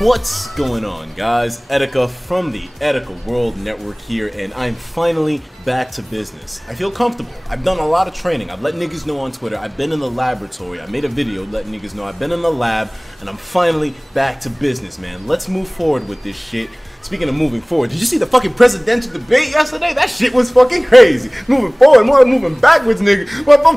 What's going on, guys? Etika from the Etika World Network here, and I'm finally back to business. I feel comfortable. I've done a lot of training. I've let niggas know on Twitter. I've been in the laboratory. I made a video letting niggas know I've been in the lab, and I'm finally back to business, man. Let's move forward with this shit. Speaking of moving forward, did you see the fucking presidential debate yesterday? That shit was fucking crazy. Moving forward, more moving backwards, nigga. Well,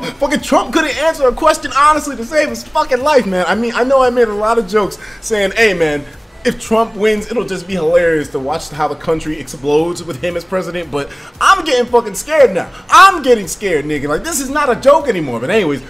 fucking Trump couldn't answer a question honestly to save his fucking life, man. I mean, I know I made a lot of jokes saying, hey, man, if Trump wins, it'll just be hilarious to watch how the country explodes with him as president. But I'm getting fucking scared now. I'm getting scared, nigga. Like, this is not a joke anymore. But, anyways,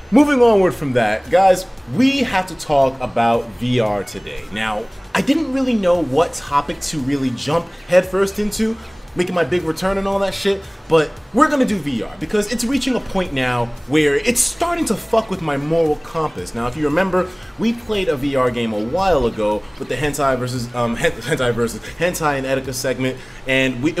moving onward from that, guys, we have to talk about VR today. Now, I didn't really know what topic to really jump headfirst into, making my big return and all that shit, but we're gonna do VR because it's reaching a point now where it's starting to fuck with my moral compass. Now, if you remember, we played a VR game a while ago with the hentai versus um hentai versus hentai and Etika segment, and we, it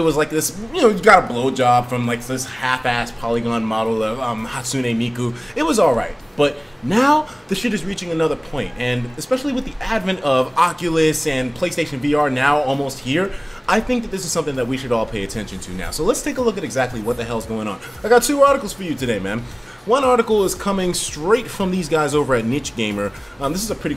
was like this, you know, you got a blowjob from like this half-ass polygon model of um, Hatsune Miku. It was all right, but now the shit is reaching another point, and especially with the advent of Oculus and PlayStation VR now almost here. I think that this is something that we should all pay attention to now. So let's take a look at exactly what the hell's going on. I got two articles for you today, man. One article is coming straight from these guys over at Niche Gamer. Um, this is a pretty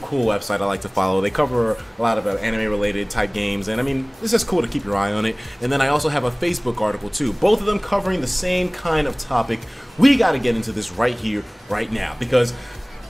cool website I like to follow. They cover a lot of uh, anime-related type games, and I mean, it's just cool to keep your eye on it. And then I also have a Facebook article too, both of them covering the same kind of topic. We got to get into this right here, right now, because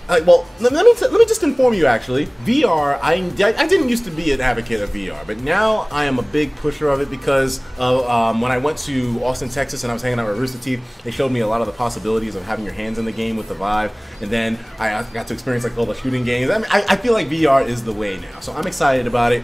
uh, well, let, me let me just inform you. Actually, VR. I I didn't used to be an advocate of VR, but now I am a big pusher of it because of, um, when I went to Austin, Texas, and I was hanging out with Rooster Teeth, they showed me a lot of the possibilities of having your hands in the game with the Vive, and then I got to experience like all the shooting games. I, mean, I, I feel like VR is the way now, so I'm excited about it.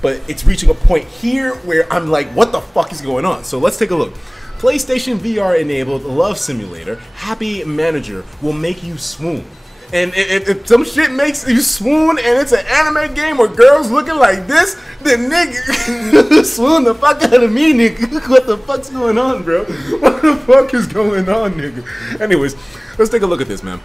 But it's reaching a point here where I'm like, what the fuck is going on? So let's take a look. PlayStation VR enabled Love Simulator Happy Manager will make you swoon. And if, if, some shit makes you swoon and it's an anime game where girls looking like this, then nigga, swoon the fuck out of me, nigga. What the fuck's going on, bro? What the fuck is going on, nigga? Anyways, let's take a look at this, man.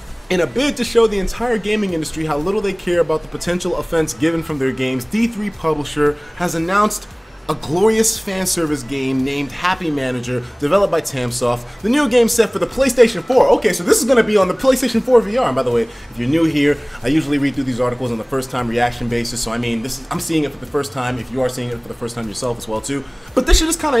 In a bid to show the entire gaming industry how little they care about the potential offense given from their games, D3 Publisher has announced a glorious fan service game named Happy Manager, developed by Tamsoft. The new game set for the PlayStation 4. Okay, so this is going to be on the PlayStation 4 VR. And by the way, if you're new here, I usually read through these articles on the first time reaction basis. So I mean, this is, I'm seeing it for the first time. If you are seeing it for the first time yourself as well too. But this shit is kind of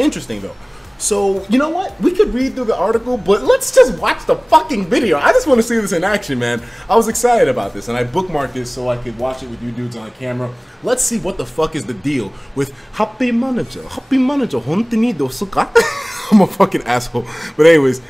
interesting though. So, you know what? We could read through the article, but let's just watch the fucking video. I just want to see this in action, man. I was excited about this, and I bookmarked this so I could watch it with you dudes on camera. Let's see what the fuck is the deal with Happy Manager. Happy Manager, honte dosuka? I'm a fucking asshole. But anyways,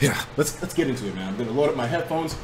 yeah, let's let's get into it, man. I'm gonna load up my headphones.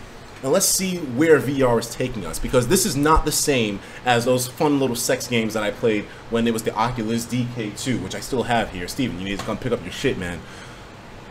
And let's see where VR is taking us because this is not the same as those fun little sex games that I played when it was the Oculus DK2, which I still have here. Steven, you need to come pick up your shit, man.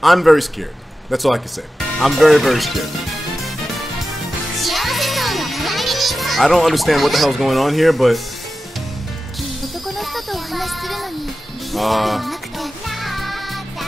I'm very scared. That's all I can say. I'm very, very scared. I don't understand what the hell's going on here, but. Uh,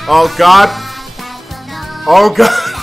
oh god! Oh god!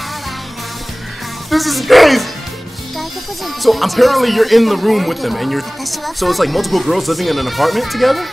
This is crazy. So apparently you're in the room with them, and you're so it's like multiple girls living in an apartment together,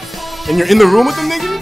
and you're in the room with them, nigga.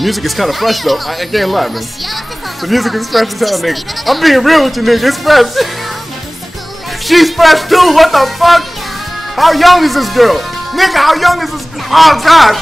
Music is kind of fresh though. I, I, can't lie, man. The music is fresh as hell, nigga. I'm being real with you, nigga. It's fresh. She's fresh too. What the fuck? How young is this girl, nigga? How young is this? Oh god.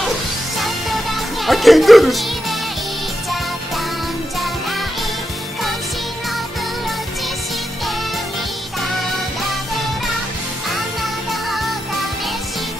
I can't do this.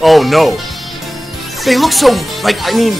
Oh no. They look so, like, I mean,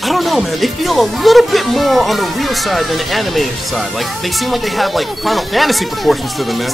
I don't know, man. They feel a little bit more on the real side than the anime side. Like, they seem like they have, like, Final Fantasy proportions to them, man.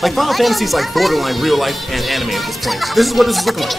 Like, Final Fantasy is, like, borderline real life and anime at this point. This is what this is looking like.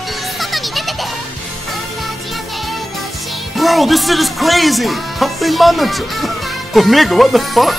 Bro, this shit is crazy! Happy manager! oh, nigga, what the fuck?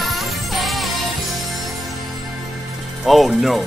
Oh, no.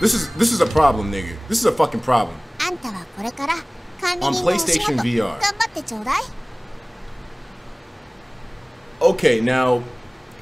This is this is a problem, nigga. This is a fucking problem. On PlayStation VR. Okay, now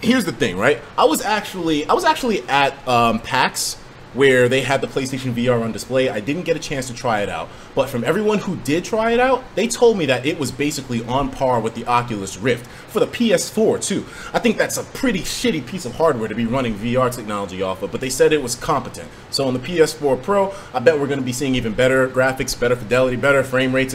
here's the thing, right? I was actually I was actually at um, PAX where they had the PlayStation VR on display. I didn't get a chance to try it out, but from everyone who did try it out, they told me that it was basically on par with the Oculus Rift for the PS4 too. I think that's a pretty shitty piece of hardware to be running VR technology off of, but they said it was competent. So on the PS4 Pro, I bet we're going to be seeing even better graphics, better fidelity, better frame rates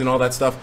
and all that stuff.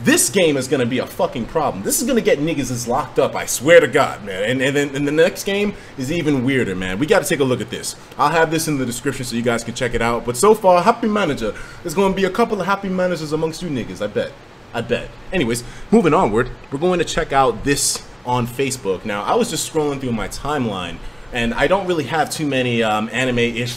This game is gonna be a fucking problem. This is gonna get niggas is locked up, I swear to God, man. And, and then and the next game is even weirder, man. We gotta take a look at this. I'll have this in the description so you guys can check it out. But so far, Happy Manager, there's gonna be a couple of happy managers amongst you niggas, I bet. I bet. Anyways, moving onward, we're going to check out this on Facebook. Now, I was just scrolling through my timeline and I don't really have too many um, anime-ish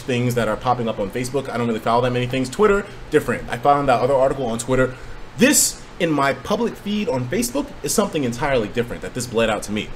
things that are popping up on Facebook. I don't really follow that many things. Twitter, different. I found that other article on Twitter. This in my public feed on Facebook is something entirely different that this bled out to me.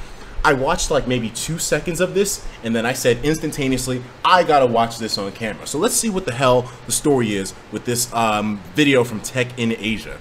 I watched like maybe two seconds of this and then I said instantaneously, I gotta watch this on camera. So let's see what the hell the story is with this um, video from Tech in Asia.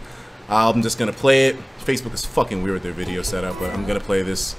I'm just gonna play it. Facebook is fucking weird with their video setup, but I'm gonna play this.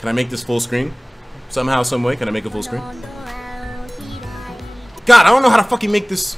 Can I make this full screen? Somehow, some way, can I make a full screen? God, I don't know how to fucking make this.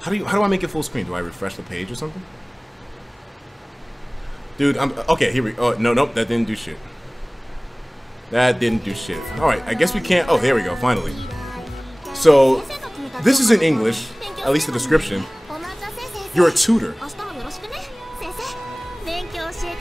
How do you? How do I make it full screen? Do I refresh the page or something? Dude, I'm okay. Here we. Oh no, nope. That didn't do shit. That didn't do shit. All right. I guess we can't. Oh, there we go. Finally. So, this is in English. At least the description. You're a tutor.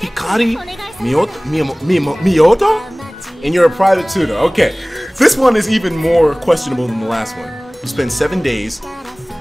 Hikari Miyoto? And you're a private tutor. Okay. This one is even more questionable than the last one. You spend seven days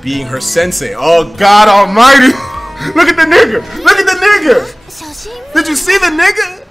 being her sensei. Oh, God almighty. Look at the nigga. Look at the nigga. Did you see the nigga?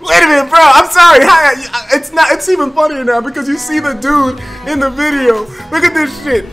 Wait a minute, bro. I'm sorry. Uh, it's not. It's even funnier now because you see the dude in the video. Look at this shit.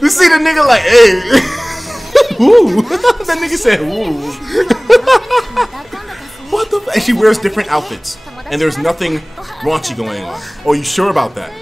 You see the nigga like, hey. Ooh. that nigga said, ooh. what the? And she wears different outfits, and there's nothing raunchy going on. Oh, you sure about that?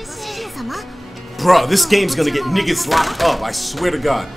Bro, this game's gonna get niggas locked up. I swear to God.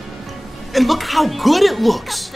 And look how good it looks.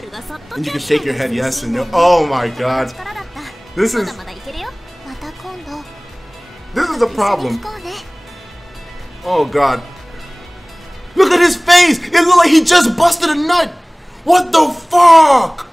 And you can shake your head yes and no. Oh my god. This is... This is a problem. Oh god. Look at his face! It looked like he just busted a nut! What the fuck?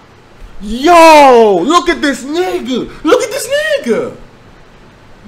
Yo! Look at this nigga! Look at this nigga!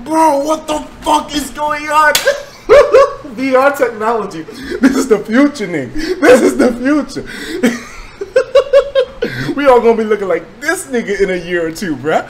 Bro, what the fuck is going on? VR technology. This is the future, nigga. This is the future. we all gonna be looking like this nigga in a year or two, bruh.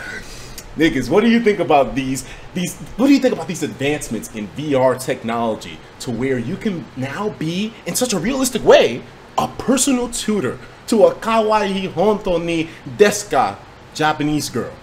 Niggas, what do you think about these these what do you think about these advancements in VR technology to where you can now be in such a realistic way a personal tutor to a kawaii honto ni deska Japanese girl?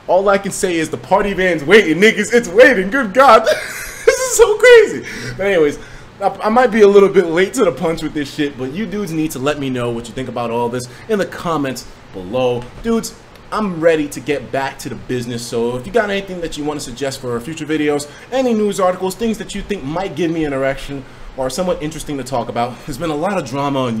All I can say is the party van's waiting, niggas. It's waiting. Good God. this is so crazy. But anyways, I might be a little bit late to the punch with this shit, but you dudes need to let me know what you think about all this in the comments below. Dudes, I'm ready to get back to the business, so if you got anything that you want to suggest for future videos, any news articles, things that you think might give me an erection, or somewhat interesting to talk about. There's been a lot of drama on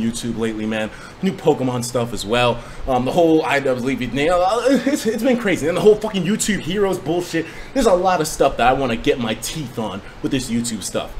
YouTube lately, man. New Pokemon stuff as well. Um, the whole Leave Nail, uh, it's, it's been crazy. And the whole fucking YouTube Heroes bullshit. There's a lot of stuff that I want to get my teeth on with this YouTube stuff.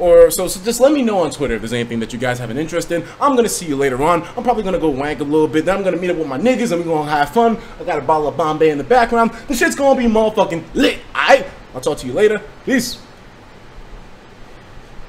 Or so, so just let me know on Twitter if there's anything that you guys have an interest in. I'm gonna see you later on. I'm probably gonna go wank a little bit. Then I'm gonna meet up with my niggas and we're gonna have fun. I got a bottle of Bombay in the background. The shit's gonna be motherfucking lit. Alright? I'll talk to you later. Peace.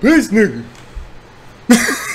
Peace, nigga.